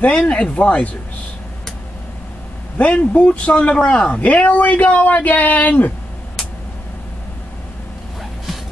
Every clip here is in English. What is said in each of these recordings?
then advisors, then boots on the ground. Here we go again!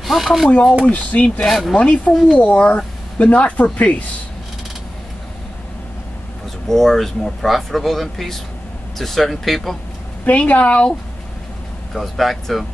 How come we always seem to have money for war, but not for peace? Because war is more profitable than peace to certain people. Bingo! Goes back to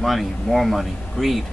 money, more money, greed.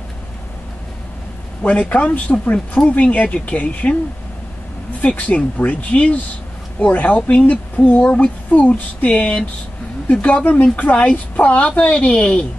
When it comes to improving education, fixing bridges, or helping the poor with food stamps, the government cries poverty.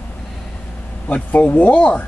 But for war,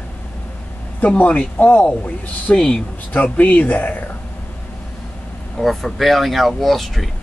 the money always seems to be there. Or for bailing out Wall Street.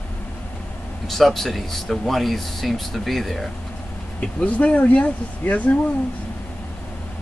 And subsidies, the money seems to be there. It was there, yes, yes it was.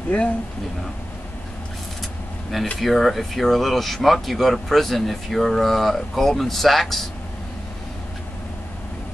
Yeah. you know. And if you're if you're a little schmuck, you go to prison. If you're uh, Goldman Sachs,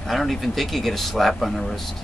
I don't even think you get a slap on the wrist.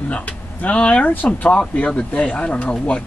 No. No, I heard some talk the other day. I don't know what.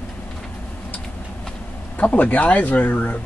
A couple of guys are uh,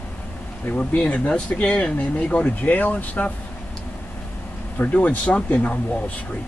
they were being investigated and they may go to jail and stuff for doing something on Wall Street.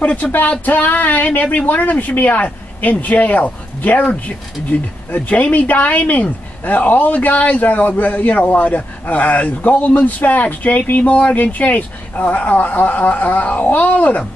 But it's about time. Every one of them should be uh, in jail. Jared, J- J- uh, Jamie Dimon, uh, all the guys, uh, you know, uh, uh, Goldman Sachs, J.P. Morgan, Chase, uh, uh, uh, uh, all of them.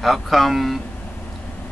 How come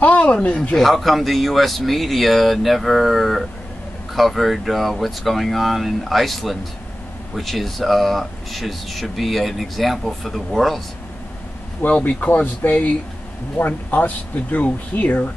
All of them in jail. how come the U.S. media never covered uh, what's going on in Iceland, which is uh, should should be an example for the world? Well, because they want us to do here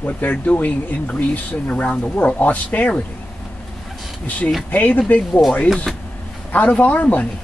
what they're doing in Greece and around the world austerity. You see, pay the big boys out of our money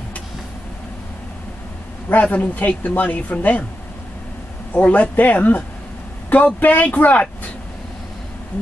rather than take the money from them or let them go bankrupt,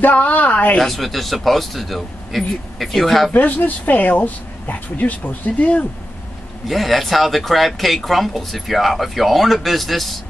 die. That's what they're supposed to do. If You- if you your have business fails, that's what you're supposed to do. Yeah, that's how the crab cake crumbles. If you if you own a business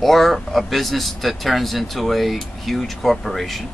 or a business that turns into a huge corporation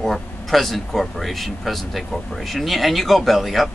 or present corporation, present day corporation, and you go belly up,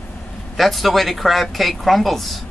that's the way the crab cake crumbles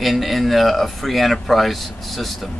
in in a, a free enterprise system.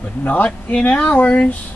But not in ours.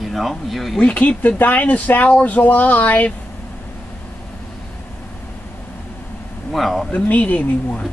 You know, you, you We keep the dinosaurs alive. well The meat eating ones.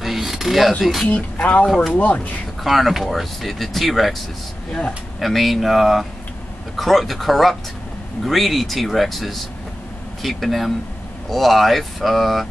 the The yeah ones the, who eat the- our lunch. the carnivores, the, the T Rexes. Yeah. I mean, uh, the, cor- the corrupt, greedy T Rexes, keeping them alive. Uh,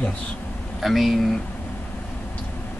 Yes. I mean,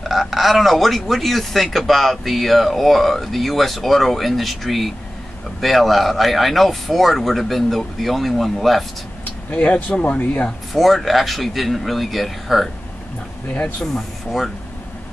I, I don't know. What do you, what do you think about the uh, or, the U.S. auto industry bailout? I, I know Ford would have been the the only one left. They had some money, yeah. Ford actually didn't really get hurt. No, they had some money. Ford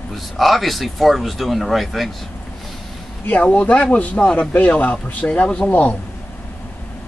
was obviously Ford was doing the right things. Yeah, well, that was not a bailout per se. That was a loan.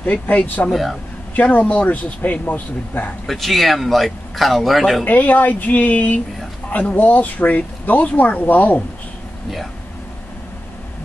They paid some Yeah. of General Motors has paid most of it back. But GM like kind of learned But to. AIG Yeah. and Wall Street, those weren't loans. Yeah.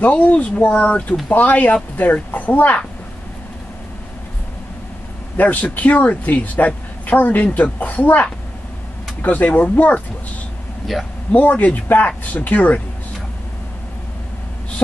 Those were to buy up their crap. Their securities that turned into crap because they were worthless. Yeah. Mortgage backed securities.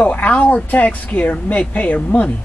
So our taxpayer may pay our money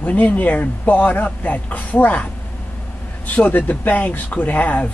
went in there and bought up that crap so that the banks could have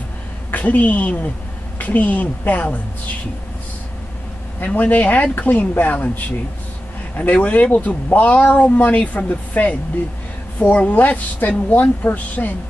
clean, clean balance sheets. And when they had clean balance sheets, and they were able to borrow money from the Fed for less than 1%,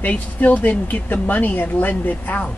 they still didn't get the money and lend it out.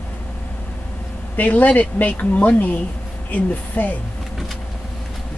They let it make money in the Fed.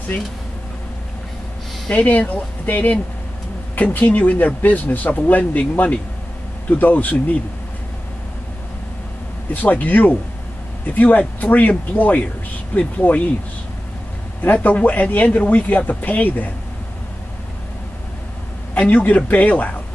See? They didn't they didn't continue in their business of lending money to those who need it. It's like you. If you had three employers, employees, and at the at the end of the week you have to pay them, and you get a bailout,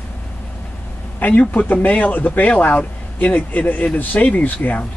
and you put the mail the bailout in a, in a in a savings account,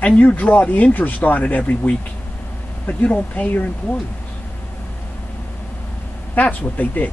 and you draw the interest on it every week, but you don't pay your employees. That's what they did.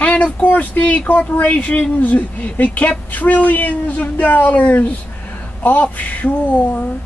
And of course, the corporations kept trillions of dollars offshore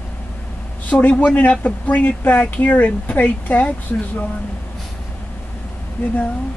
so they wouldn't have to bring it back here and pay taxes on it. You know?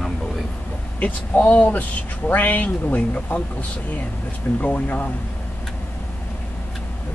Unbelievable. It's all the strangling of Uncle Sam that's been going on.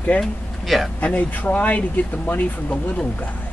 Okay? Yeah. And they try to get the money from the little guy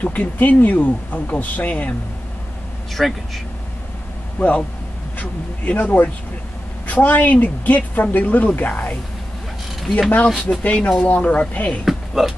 to continue Uncle Sam. Shrinkage. Well, tr- in other words, trying to get from the little guy the amounts that they no longer are paying. Look,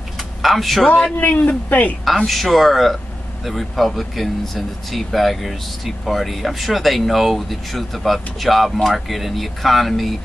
I'm sure. Broadening the base. I'm sure uh, the Republicans and the Tea Baggers, Tea Party, I'm sure they know the truth about the job market and the economy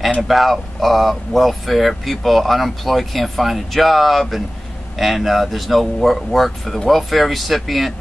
and about uh, welfare. People unemployed can't find a job and and uh, there's no wor- work for the welfare recipient.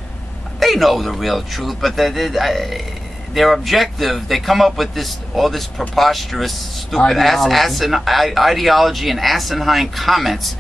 They know the real truth, but they, they, I, their objective, they come up with this all this preposterous, stupid ass, asin, ideology and asinine comments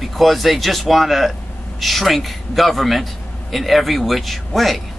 because they just want to shrink government in every which way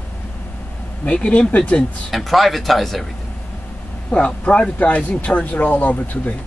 Make it impotent. and privatize everything. Well, privatizing turns it all over to the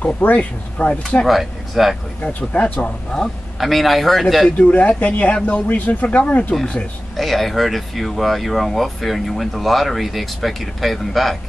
corporations, the private sector. Right, exactly. That's what that's all about. I mean, I heard And if that. you do that, then you have no reason for government to Yeah. exist. Hey, I heard if you uh, you're on welfare and you win the lottery, they expect you to pay them back.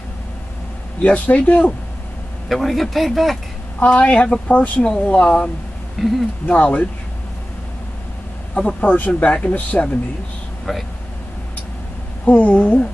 Yes, they do. They want to get paid back. I have a personal um, knowledge of a person back in the 70s Right. who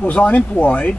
was unemployed,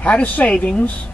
had a savings,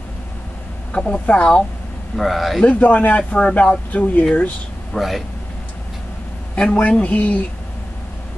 a couple of thou, Right. lived on that for about two years, Right. and when he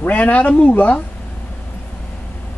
ran out of moolah,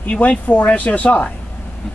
he went for SSI,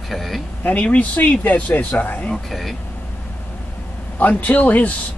Okay. and he received SSI. Okay. until his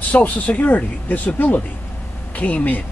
Social Security disability came in.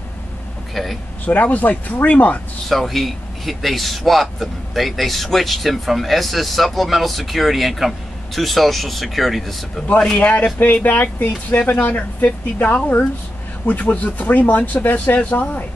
Okay. So that was like three months. So he, he they swapped them. They they switched him from SS supplemental security income to Social Security disability. But he had to pay back the $750, which was the three months of SSI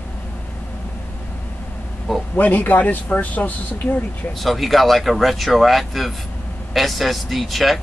Well- when he got his first Social Security check. So he got like a retroactive SSD check.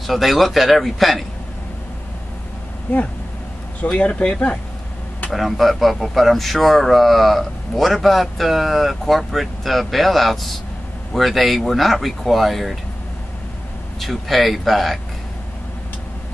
So they looked at every penny. Yeah. So he had to pay it back. But I'm but but but, but I'm sure. Uh, what about the corporate uh, bailouts where they were not required to pay back?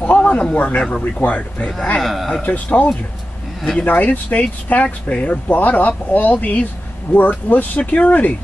All of them were never required to pay back. Ah. I just told you. The United States taxpayer bought up all these worthless securities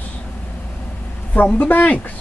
from the banks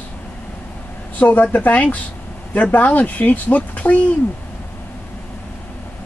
so that the banks, their balance sheets looked clean.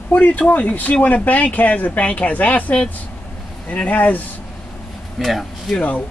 What are you talking? You see, when a bank has a bank has assets, and it has, Yeah. you know,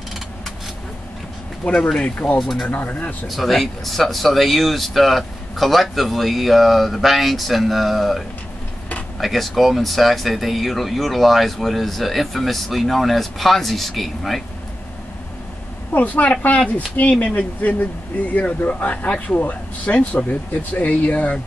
whatever they call when they're not an asset. So they so, so they used uh, collectively uh, the banks and uh, I guess Goldman Sachs. They they util, utilize what is uh, infamously known as Ponzi scheme, right? Well, it's not a Ponzi scheme in the, in the you know the actual sense of it. It's a uh,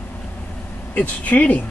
it's cheating.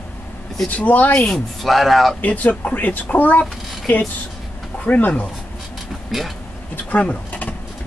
It's lying. flat out. It's a it's corrupt. It's criminal. Yeah. It's criminal.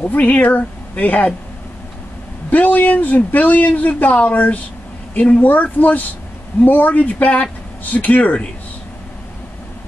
Over here, they had billions and billions of dollars in worthless mortgage-backed securities.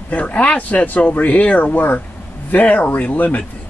Their assets over here were very limited.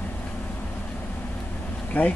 Okay?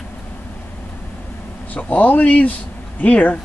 So all of these here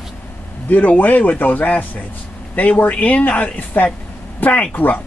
did away with those assets. They were in uh, effect bankrupt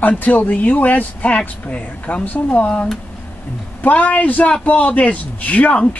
until the U.S. taxpayer comes along and buys up all this junk.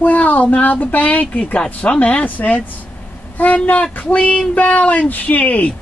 Well, now the bank has got some assets and a clean balance sheet.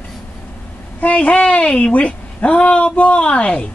Hey, hey, we, oh boy.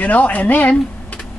You know, and then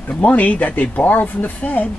the money that they borrow from the Fed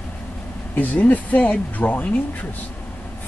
is in the Fed drawing interest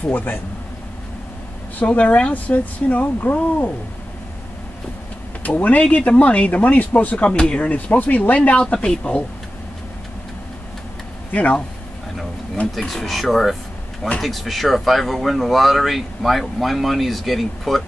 for them. So their assets, you know, grow. But when they get the money, the money's supposed to come here and it's supposed to be lend out to people. You know, I know one thing's for sure. If one thing's for sure, if I ever win the lottery, my my money is getting put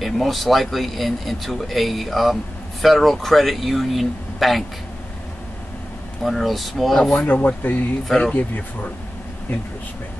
and most likely in into a um, federal credit union bank. One of those small. I wonder what they, they Federal- give you for interest, man.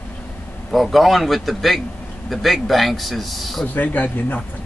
Well, going with the big the big banks is Because they got you nothing.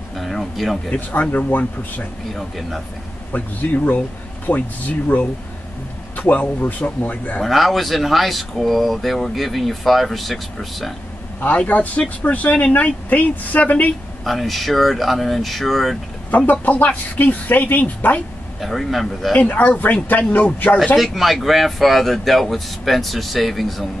no, you don't you don't get It's under 1%. you don't get nothing. Like 0.012 or something like that. When I was in high school, they were giving you five or six percent I got 6% in 1970 uninsured, uninsured. from the Pulaski Savings Bank I remember that. in Irvington, New Jersey. I think my grandfather dealt with Spencer Savings and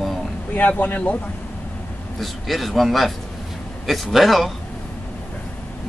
Loan. we have one in Lodi. There's, yeah, there's one left. It's little,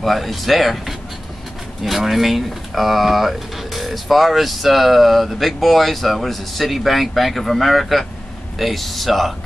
but it's there. You know what I mean? Uh, as far as uh, the big boys, uh, what is it? Citibank, Bank of America, they suck.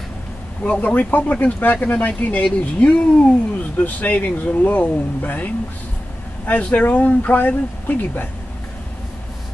Well, the Republicans back in the 1980s used the savings and loan banks as their own private piggy bank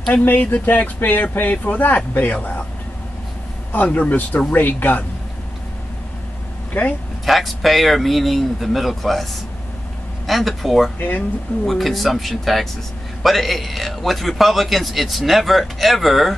and made the taxpayer pay for that bailout under Mr. Reagan. Okay? The taxpayer meaning the middle class and the poor And with consumption taxes. But it, with Republicans, it's never, ever,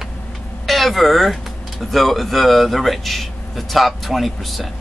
ever the the the rich, the top twenty percent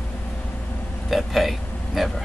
that pay. Never.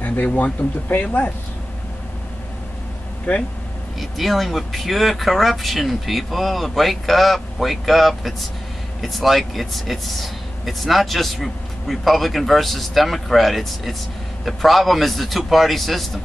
and they want them to pay less. Okay? You're dealing with pure corruption, people. Wake up, wake up. It's it's like it's it's it's not just re- Republican versus Democrat. It's it's the problem is the two-party system.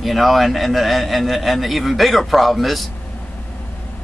You know, and and and and, and the even bigger problem is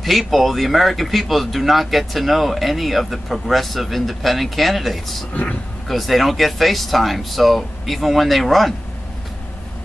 people, the American people do not get to know any of the progressive independent candidates because they don't get FaceTime. So even when they run,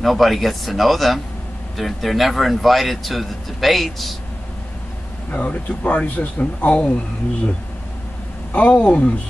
nobody gets to know them. They're, they're never invited to the debates. No, the two-party system owns owns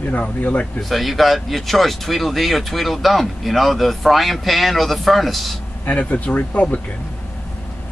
you know the elected. So you got your choice, Tweedledee or Tweedledum. You know, the frying pan or the furnace. And if it's a Republican,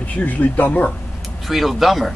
it's usually dumber. Tweedledummer.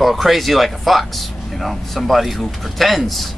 Or crazy like a fox. You know, somebody who pretends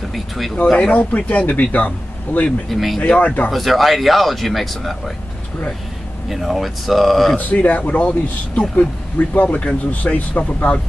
to be Tweedledummer. No, they don't pretend to be dumb. Believe me, You mean they are dumb. Because their ideology makes them that way. That's correct. You know, it's You uh. can see that with all these stupid Republicans who say stuff about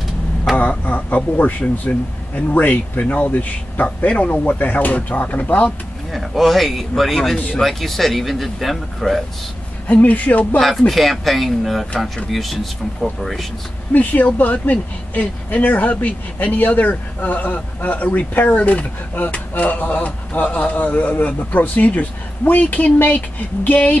uh, uh, abortions and, and rape and all this stuff. They don't know what the hell they're talking about. Yeah. Well, hey, but even sake. like you said, even the Democrats And Michelle Bachmann have Bachmann, campaign uh, contributions from corporations. Michelle Bachmann and, and her hubby and the other uh, uh, uh, reparative uh, uh, uh, uh, uh, uh, procedures. We can make gay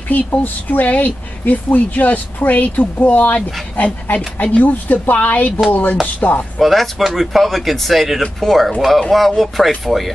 people straight if we just pray to God and, and, and use the Bible and stuff. Well, that's what Republicans say to the poor. Well, well we'll pray for you.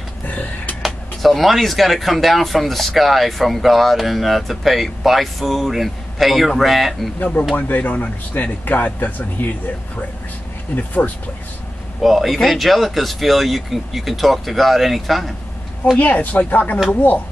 So money's going to come down from the sky from God and uh, to pay buy food and pay Well, your number- rent and Number one, they don't understand that God doesn't hear their prayers in the first place. well, evangelicals feel you can you can talk to God anytime. Oh yeah, it's like talking to the wall.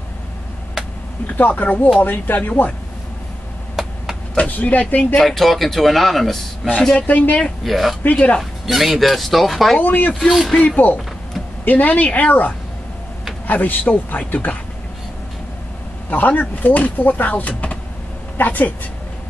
You can talk to the wall anytime you want. See that thing It's there? like talking to anonymous. See that thing there? Yeah. Pick it up. You mean the stovepipe? Only a few people in any era have a stovepipe to God. 144,000. That's it.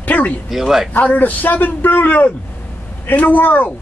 Period. The elect. Out of the 7 billion in the world.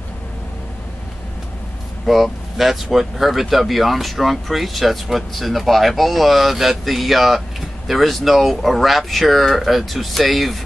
Well, that's what Herbert W. Armstrong preached. That's what's in the Bible. Uh, that the uh, there is no a rapture uh, to save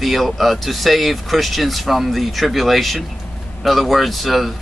the uh, to save Christians from the tribulation. In other words, uh,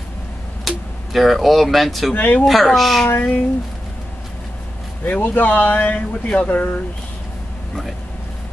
they're all meant to They will perish. die. They will die with the others. Right.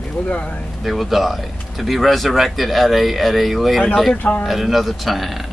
They will die. They will die to be resurrected at a at a later Another date, time. At another time.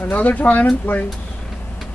Another time and place.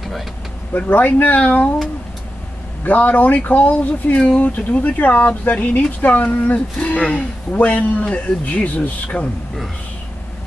Right. But right now, God only calls a few to do the jobs that He needs done when Jesus comes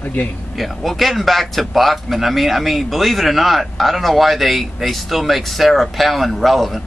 again. Yeah. Well, getting back to Bachmann, I mean, I mean, believe it or not, I don't know why they they still make Sarah Palin relevant.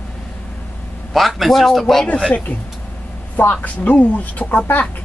Bachmann's well, just a wait a bubblehead. second. Fox News took her back.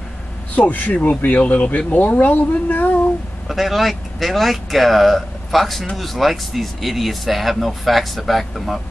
so she will be a little bit more relevant now. But they like they like uh, Fox News likes these idiots that have no facts to back them up.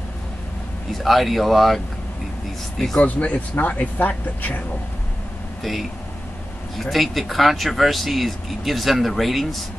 These ideologue, these, these because it's not a fact channel. they. You Okay. think the controversy is, gives them the ratings,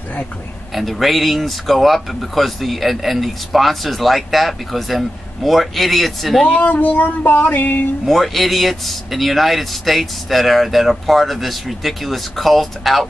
Exactly. and the ratings go up because the and, and the sponsors like that because then more idiots in the, More warm bodies. more idiots in the United States that are that are part of this ridiculous cult out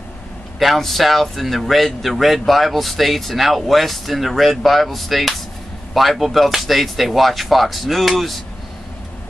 down south in the red the red Bible states and out west in the red Bible states, Bible Belt states. They watch Fox News.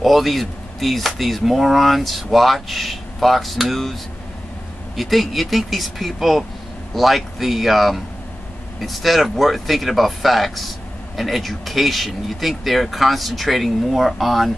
All these these these morons watch Fox News. You think you think these people like the um, instead of thinking about facts and education, you think they're concentrating more on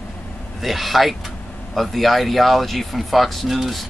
the hype of the ideology from Fox News,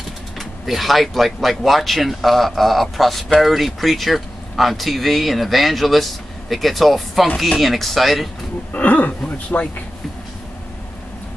the hype, like like watching a, a, a prosperity preacher on TV, an evangelist that gets all funky and excited. it's like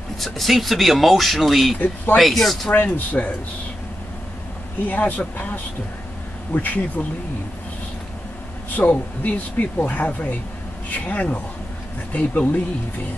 It's, it seems to be emotionally it's like your friend says. He has a pastor, which he believes. So these people have a channel that they believe in.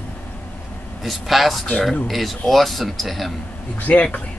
This pastor is awesome to him. Exactly.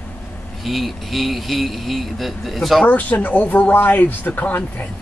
He he he he. The, the, The all, person overrides the content.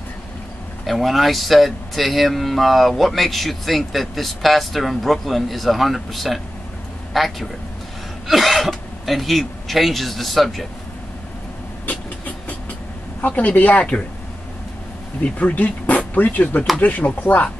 And when I said to him, uh, "What makes you think that this pastor in Brooklyn is hundred percent accurate?" and he changes the subject. How can he be accurate if he pre- preaches the traditional crap?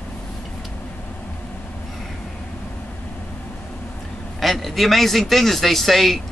And the amazing thing is, they say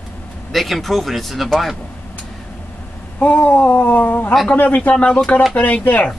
they can prove it. It's in the Bible. Oh, how And- come every time I look it up, it ain't there?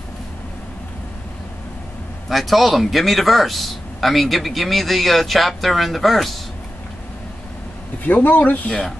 I told them, "Give me the verse. I mean, give me give me the uh, chapter and the verse." If you'll notice, Yeah.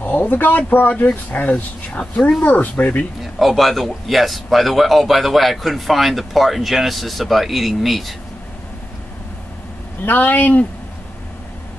all the God projects has chapter and verse, baby. yeah. Oh, by the yes. By the way. Oh, by the way, I couldn't find the part in Genesis about eating meat. Nine,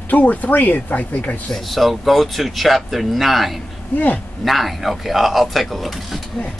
two or three, I think I said. So go to chapter nine. Yeah, Nine. Okay, I'll, I'll take a look. yeah.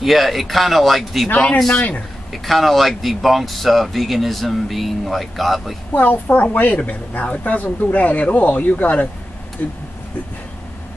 Yeah, it kind of like debunks. Niner, niner. It kind of like debunks uh, veganism being like godly. Well, for wait a minute now, it doesn't do that at all. You gotta. It, it-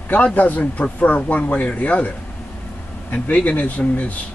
God doesn't prefer one way or the other, and veganism is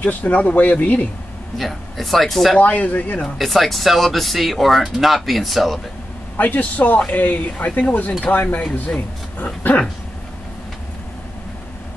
just another way of eating. Yeah, it's like So why is it? You know. it's like celibacy or not being celibate. I just saw a, I think it was in Time magazine.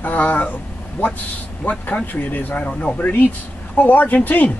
uh, what's what country it is? I don't know, but it eats. Oh, Argentina.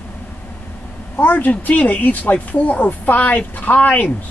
Argentina eats like four or five times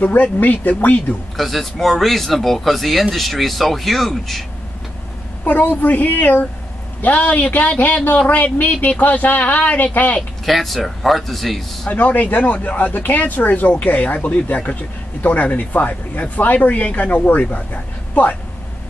the red meat that we do. Because it's more reasonable. Because the industry is so huge. But over here, no, you can't have no red meat because of a heart attack. Cancer, heart disease. I know they, they don't. Uh, the cancer is okay. I believe that because it, it don't have any fiber. You have fiber, you ain't got no worry about that. But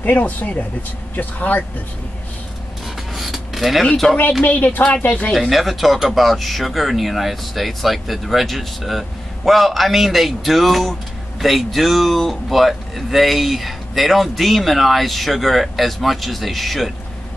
they don't say that. It's just heart disease. They never Eat the talk. red meat. It's heart disease. They never talk about sugar in the United States, like the register. Uh, well, I mean, they do, they do, but they they don't demonize sugar as much as they should.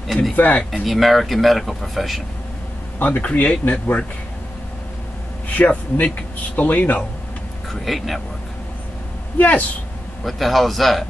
In the, fact- in the American medical profession. On the Create Network, Chef Nick Stellino. Create Network. Yes, What the hell is that?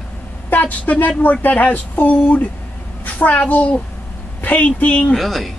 that's the network that has food, travel, painting, Really?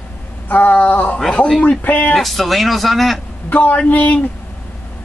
uh, Really? home repair, Nick Stellino's on that? gardening.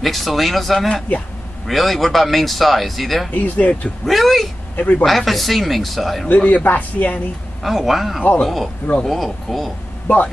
Nick Stellino's on that? Yeah, Really? What about Ming Tsai? Is he there? he's there too. Really? Everybody. I haven't seen Ming Tsai in Lidia. Bastiani. Oh wow! All of cool. They're all cool, cool. But,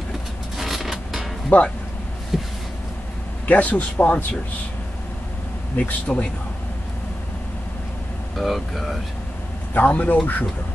but, guess who sponsors Nick Stellino? Oh god. Domino Sugar.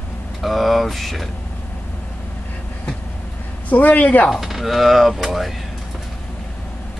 Oh shit. So there you go. Oh boy.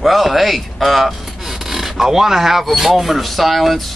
Well, hey, uh, I want to have a moment of silence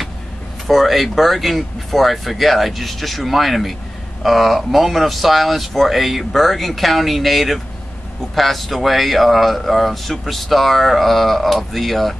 for a Bergen. Before I forget, I just just reminded me. Uh, moment of silence for a Bergen County native who passed away. Uh, a superstar uh, of the uh,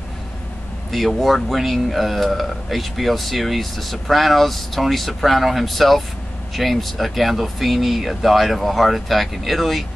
the award-winning uh, HBO series The Sopranos. Tony Soprano himself, James uh, Gandolfini, uh, died of a heart attack in Italy.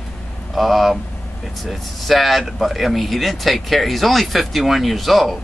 Um, it's it's sad, but I mean he didn't take care. He's only 51 years old.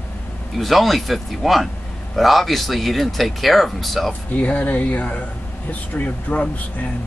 He was only 51, But obviously, he didn't take care of himself. He had a uh, history of drugs and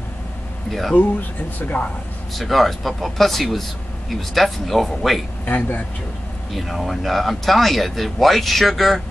Yeah, booze and cigars, cigars. But, but plus, he was he was definitely overweight. and that too. You know, and uh, I'm telling you, the white sugar.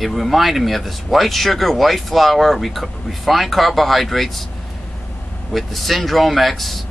It reminded me of this white sugar, white flour, refined carbohydrates, with the syndrome X,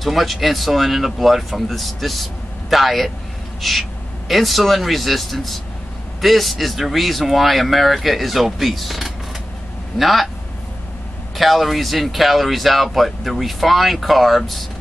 too much insulin in the blood from this this diet, sh- insulin resistance. This is the reason why America is obese. Not calories in, calories out, but the refined carbs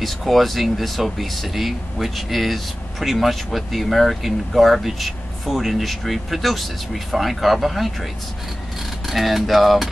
is causing this obesity, which is pretty much what the American garbage food industry produces refined carbohydrates. And um,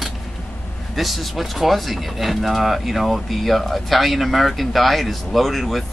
this is what's causing it. And, uh, you know, the uh, Italian American diet is loaded with.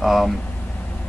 Um,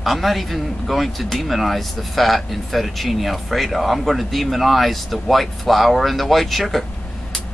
I'm not even going to demonize the fat in fettuccine alfredo. I'm going to demonize the white flour and the white sugar.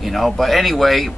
You know, but anyway,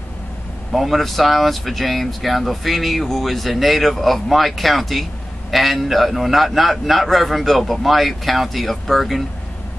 moment of silence for James Gandolfini, who is a native of my county, and uh, no, not not not Reverend Bill, but my county of Bergen,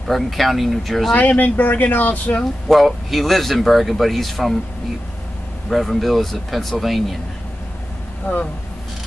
Bergen County, New Jersey. I am in Bergen also. Well, he lives in Bergen, but he's from. He, Reverend Bill is a Pennsylvanian, Oh,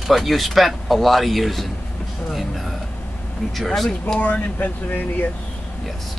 but you spent a lot of years in oh. in uh, New Jersey. I was born in Pennsylvania. Yes. Yes.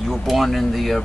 You were born in the uh,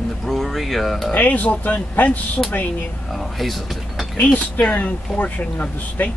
in the brewery, uh, Hazleton, Pennsylvania, oh, Hazleton, okay. eastern portion of the state.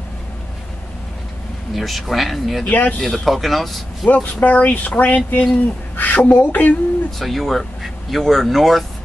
near Scranton, near the, Yes. near the Poconos. Wilkes-Barre, Scranton, Shamokin. So you were you were north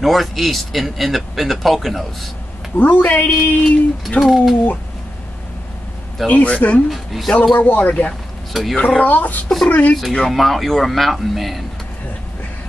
northeast in, in the in the Poconos, Route 80 to Delaware. Easton, Easton. Delaware Water Gap. So you're, you're Cross the bridge. so you're a mount you were a mountain man.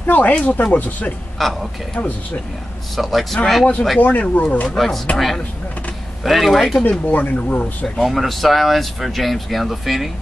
No, Hazleton was a city. Oh, okay. That was a city. Yeah. So like Scranton. No, I wasn't like- born in rural. No, like Scranton. God. But I anyway, like to have been born in a rural section. moment of silence for James Gandolfini.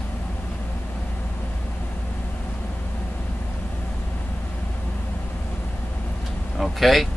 Okay.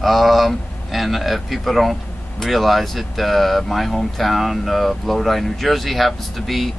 Um, and if people don't realize it, uh, my hometown of Lodi, New Jersey happens to be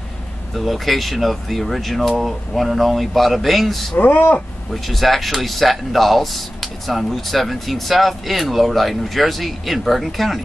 the location of the original one and only Bada Bing's, Oh, which is actually Satin Dolls. It's on Route 17 South in Lodi, New Jersey, in Bergen County.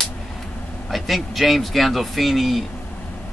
I think James Gandolfini,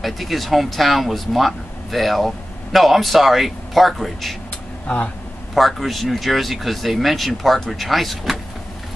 I think his hometown was Montvale. No, I'm sorry, Park Ridge. ah, Park Ridge, New Jersey, because they mentioned Park Ridge High School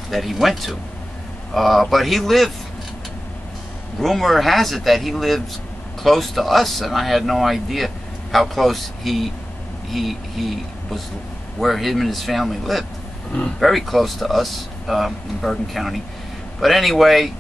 that he went to. Uh, but he lived, rumor has it that he lives close to us, and I had no idea how close he he he was, where him and his family lived. Very close to us um, in Bergen County. But anyway,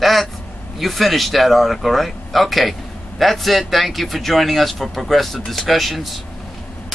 that you finished that article, right? Okay, that's it. Thank you for joining us for Progressive Discussions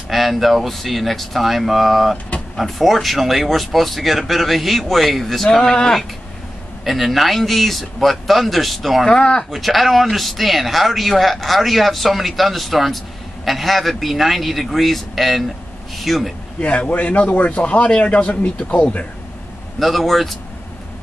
and uh, we'll see you next time. Uh, unfortunately, we're supposed to get a bit of a heat wave this coming Ah. week in the 90s, but thunderstorms, Ah. which I don't understand. How do you ha- how do you have so many thunderstorms and have it be 90 degrees and humid? Yeah. Well, in other words, the hot air doesn't meet the cold air. In other words,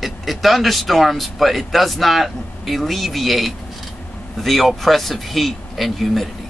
it, it thunderstorms, but it does not alleviate the oppressive heat and humidity.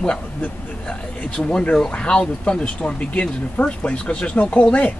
Well, the, the, uh, it's a wonder how the thunderstorm begins in the first place because there's no cold air.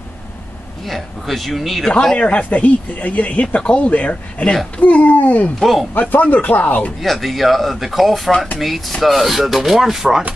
Yeah, because you need The a hot air has to heat, uh, hit the cold air, and then boom, boom. a thundercloud. Yeah, the uh, the cold front meets the, the the warm front,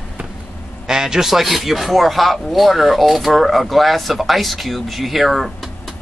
and just like if you pour hot water over a glass of ice cubes, you hear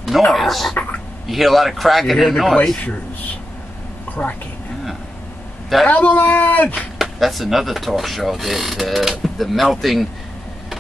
noise. You hear a lot of cracking You hear and the noise. glaciers cracking. That, Avalanche! that's another talk show. The, the the melting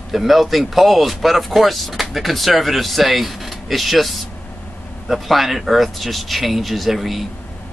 the melting poles. But of course, the conservatives say it's just the planet Earth just changes every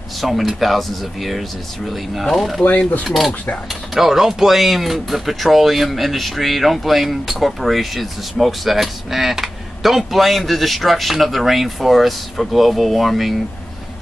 so many thousands of years. It's really not. Don't blame the smokestacks. No, don't blame the petroleum industry. Don't blame corporations, the smokestacks. Nah. Don't blame the destruction of the rainforest for global warming.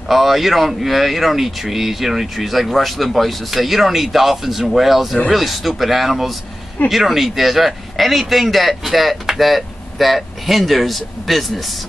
Uh, you don't. Yeah, you don't need trees. You don't need trees. Like Rush Limbaugh used to say, you don't need dolphins and whales. They're really stupid animals. You don't need this. Right? Anything that that that that hinders business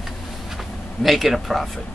making a profit,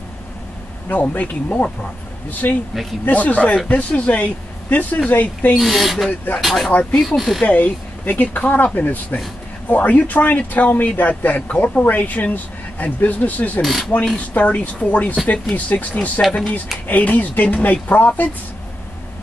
No, making more profit. You see, making this more is profit. a this is a this is a thing that, that, our, our people today they get caught up in this thing. Or are you trying to tell me that, that corporations and businesses in the 20s, 30s, 40s, 50s, 60s, 70s, 80s didn't make profits?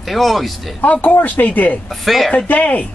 They always did. Of course they did. Fair. But today,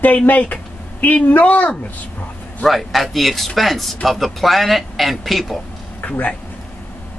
they make enormous profits. Right, at the expense of the planet and people. Correct.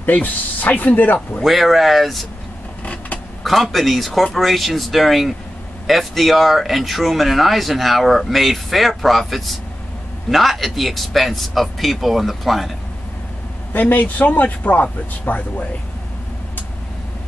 They've siphoned it upward. Whereas companies, corporations during FDR and Truman and Eisenhower made fair profits, not at the expense of people and the planet. They made so much profits, by the way,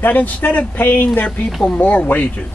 that instead of paying their people more wages,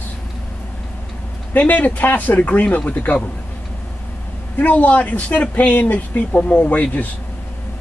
they made a tacit agreement with the government. You know what? Instead of paying these people more wages,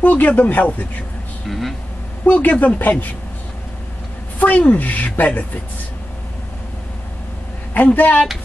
we'll give them health insurance. Mhm. We'll give them pensions, fringe benefits. And that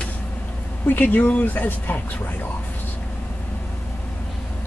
we could use as tax write offs.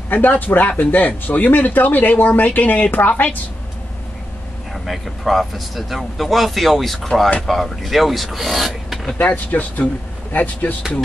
And that's what happened then. So you mean to tell me they weren't making any profits? They're making profits. The, the, the wealthy always cry poverty. They always cry. But that's just to that's just to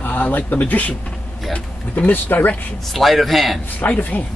uh, like the magician Yeah. with the misdirection, Sleight of hand. sleight of hand.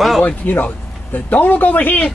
Well, you know, the, don't look over here,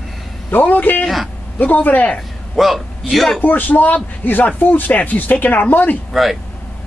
don't look here, Yeah. look over there. well, See you that poor slob? He's on food stamps. He's taking our money. right,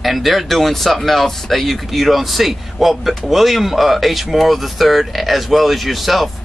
and they're doing something else that you you don't see. Well, B- William uh, H. Morrow III, as well as yourself,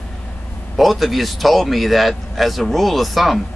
both of you told me that as a rule of thumb,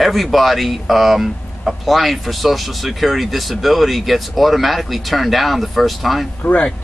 everybody um, applying for Social Security disability gets automatically turned down the first time. Correct.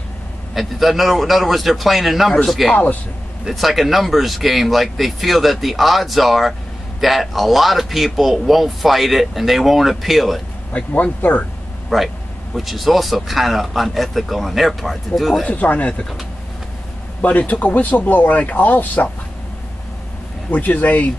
And in other, in other words, they're playing a numbers That's a game. policy. It's like a numbers game. Like they feel that the odds are that a lot of people won't fight it and they won't appeal it. Like one third. Right. Which is also kind of unethical on their part to Well, of do course, that. it's unethical. But it took a whistleblower like ALSA, which is a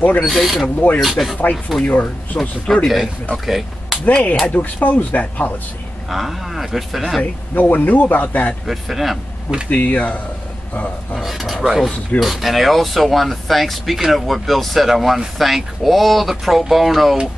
organization of lawyers that fight for your Social Security Okay. benefits. Okay. They had to expose that policy. Ah, good for them. See? No one knew about that Good for them. with the uh, Right. Social Security. And I also want to thank, speaking of what Bill said, I want to thank all the pro bono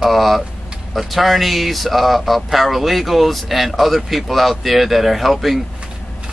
uh, attorneys, uh, uh, paralegals, and other people out there that are helping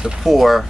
the poor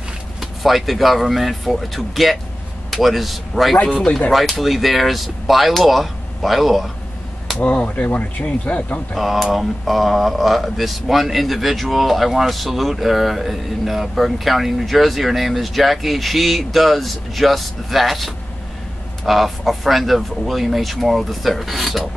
fight the government for to get what is rightful, Rightfully rightfully theirs by law. By law. Oh, they want to change that, don't they? Um, uh, uh, this one individual I want to salute uh, in uh, Bergen County, New Jersey. Her name is Jackie. She does just that. Uh, a friend of William H. Morrow III. So,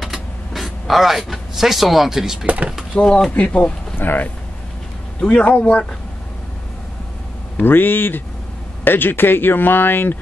all right. Say so long to these people. so long, people. All right. Do your homework. Read, educate your mind,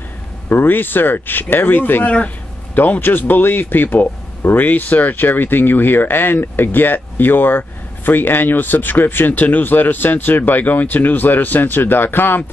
research Get everything. Don't just believe people. Research everything you hear and get your free annual subscription to Newsletter Censored by going to newslettercensored.com.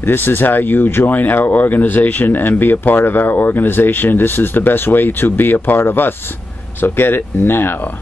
This is how you join our organization and be a part of our organization. This is the best way to be a part of us. So get it now.